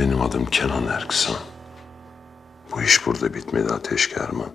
Benim adım Kenan Erksan. Bu iş burada bitmedi Ateş Kerman.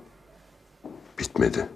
Bitmedi.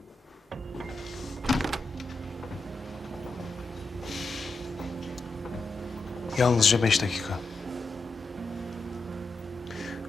Yalnızca beş dakika.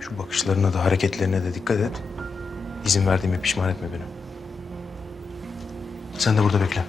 Şu bakışlarına da hareketlerine de dikkat et. İzin verdiğime pişman etme beni. Sen de burada bekle.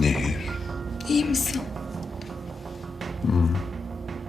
Nehir. iyi misin?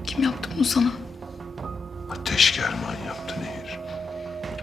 Kim yaptı bunu sana? Ateş German yaptı Nehir.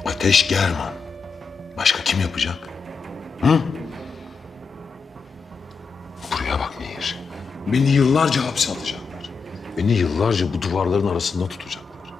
Ateş German. Başka kim yapacak? Hı? Buraya bak Nehir. Beni yıllarca hapse atacaklar. Beni yıllarca bu duvarların arasında tutacaklar.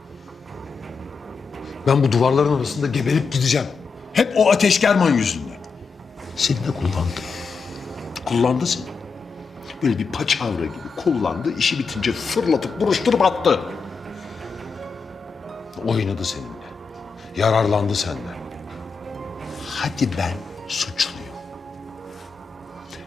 Ben bu duvarların arasında geberip gideceğim. Hep o Ateş German yüzünden. Seni de kullandı. Kullandı seni. Böyle bir paçavra gibi kullandı. işi bitince fırlatıp buruşturup attı. Oynadı seninle. Yararlandı senden. Hadi ben suçluyum.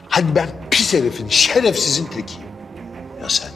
Hadi ben pis herifin, şerefsizin tekiyim. Ya sen?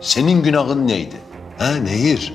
Senin günahın neydi? Ha Nehir?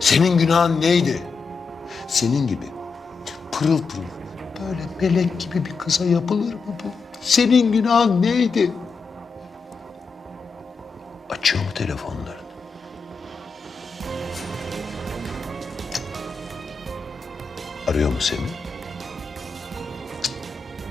Senin günahın neydi? Senin gibi pırıl pırıl, böyle melek gibi bir kıza yapılır mı bu? Senin günahın neydi? Açıyor mu telefonlarını? Arıyor mu seni?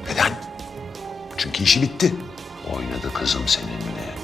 Neden? Çünkü işi bitti. Oynadı kızım seninle.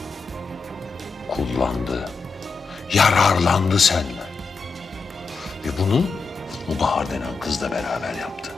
Kullandı. Yararlandı senden. Ve bunu o Bahar denen kızla beraber yaptı.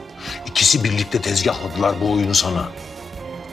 İkisi birlikte tezgahladılar bu oyunu sana.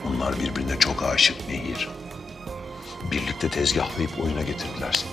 Onlar birbirine çok aşık Nehir. Birlikte tezgahlayıp oyuna getirdiler seni.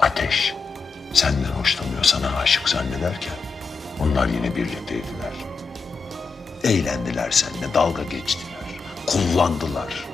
Ateş senden hoşlanıyor, sana aşık zannederken onlar yine birlikteydiler. Eğlendiler seninle, dalga geçtiler. Kullandılar.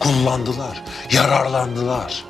Kullandılar, yararlandılar.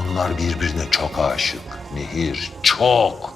Onlar birbirine çok aşık. Nehir, çok.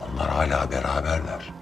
Onlar hala beraberler.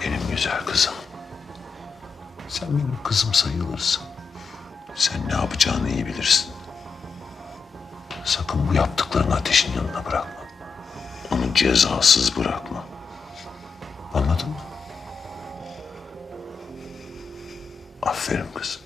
Benim güzel kızım. Sen benim kızım sayılırsın. Sen ne yapacağını iyi bilirsin. Sakın bu yaptıklarını ateşin yanına bırakma. Onu cezasız bırakma. Anladın mı? Aferin kızım.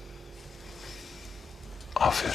Aferin.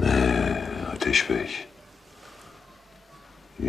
Ne Ateş Bey?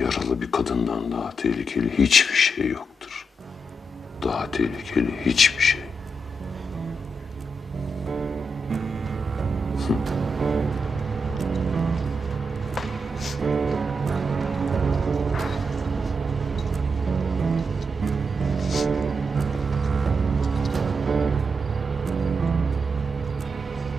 Yaralı bir kadından daha tehlikeli hiçbir şey yoktur. Daha tehlikeli hiçbir şey.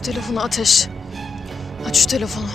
Şu telefonu Ateş. Aç şu telefonu.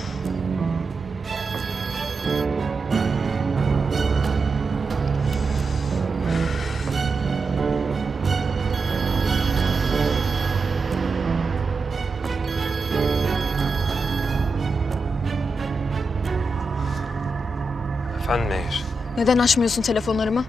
Efendim Nehir? Neden açmıyorsun telefonlarımı?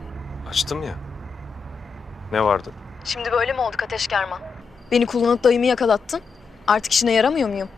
Açtım ya. Ne vardı? Şimdi böyle mi olduk Ateş German? Beni kullanıp dayımı yakalattın. Artık işine yaramıyor muyum?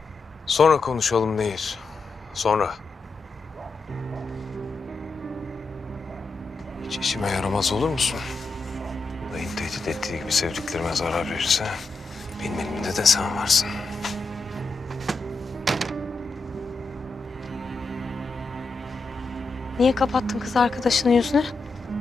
Sonra konuşalım Nehir. Sonra. Hiç işime yaramaz olur musun? Dayın tehdit ettiği gibi sevdiklerime zarar verirse... ...benim elimde de sen varsın. Niye kapattın kız arkadaşının yüzünü?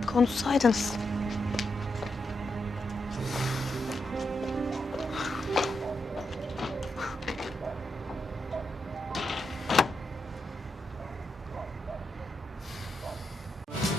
Konuşsaydınız.